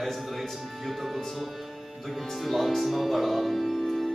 Kreise dreht zum Viertag und so. Und da gibt es die langsamen Balladen.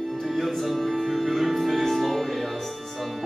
Und die Iren sind berühmt für die Slow Airs. Das sind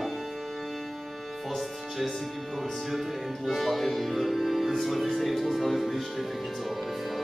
fast jazzig improvisierte, endlos lange Lieder. Und so diese endlos lange Liedstücke geht es auch bevor.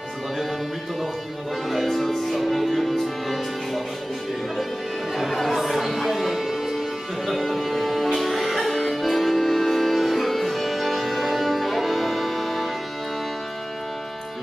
Also wenn ihr dann um Mitternacht immer noch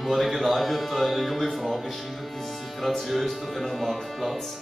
Im Original wird da eine junge Frau geschildert, die sich graziös durch einen Marktplatz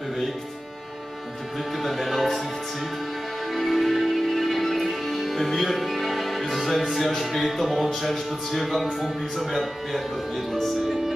bewegt und die Blicke der Männer auf sich zieht. Bei mir ist es ein sehr später Mondscheinspaziergang vom Bieserberg nach Jedlersee.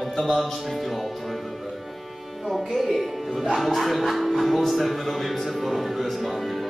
Und der Mann spielt die Hauptrolle dabei. Okay. Aber der Großteil, der Großteil meiner habe ich als Mann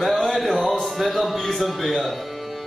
Meine Alte haust nicht am Biesenberg,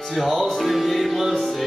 sie haust in Jedlersee.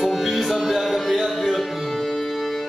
Vom Biesenberger Bergwirten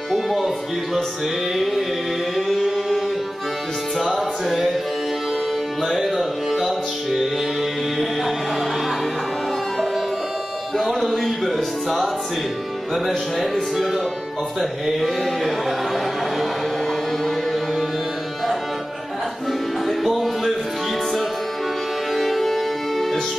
um auf Jedlersee. Das zahlt sich leider ganz schön. Bei aller Liebe, zahlt sich, weil mein Schein ist wieder auf der Höhe.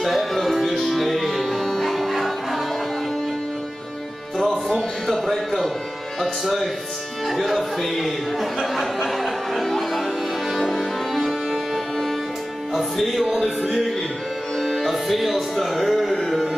Speibert wie Schnee. Drauf funkelt der Breckerl, ein Geseufz wie eine Fee. Eine Fee ohne Flügel, eine Fee aus der Höhe.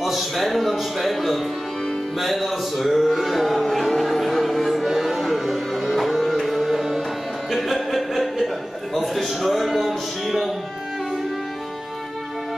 Aus Schweinen und Schweinlern meiner Söhne. Die Schnellbahnschienen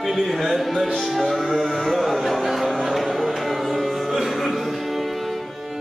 bin ich halt nicht schnell.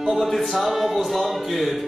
Aber die Zahlen, wo es lang geht,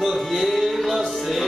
nach jeder See.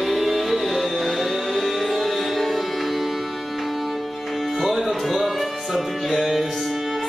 Kalt und hart sind die Gleis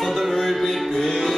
von der ÖBB.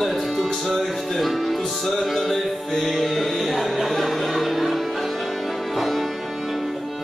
Nicht, du Gesöchte, du seltene Fee.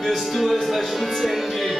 Wirst du als mein Schutzengel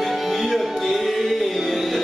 mit mir gehen?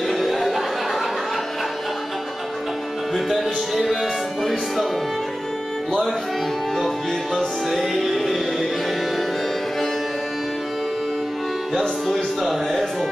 Mit deinen schneeweißen Brüstern leuchten noch jeder See. Erst wo ist der Heisel?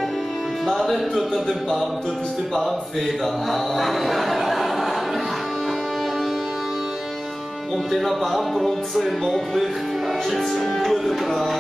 Nein, nicht dort an dem Baum, dort ist die Baumfeder. Und den Baumbrunzer im Mondlicht schützen gute dran.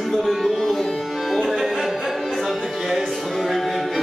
Silberne Nullen ohne die Gleis von der ÖBB.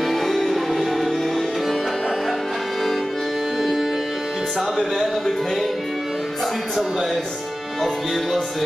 Die zahme Weiber mit Händen sitzen weiß auf jeder See.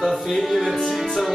Der Fegel wird sitzen,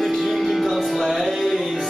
die klingeln ganz leis.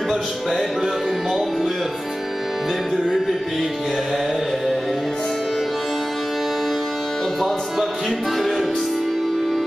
Über Speibler und Mondlicht neben der ÖBB Gleis. Wenn's mal Kind kriegst,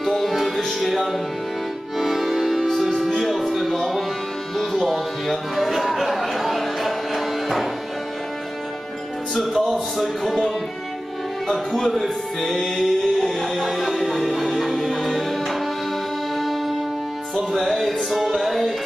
da unter die Sterne, sollst nie auf den Namen Nudelag hören. Zur Taufe soll kommen eine gute Fee. Von weit so weit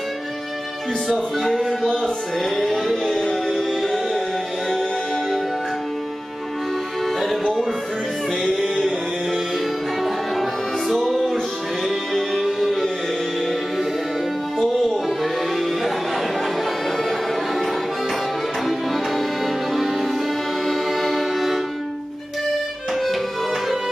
bis auf jeder See.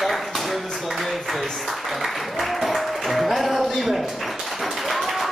Dankeschön, das war mir ein Fest. Danke. Bernard Lima.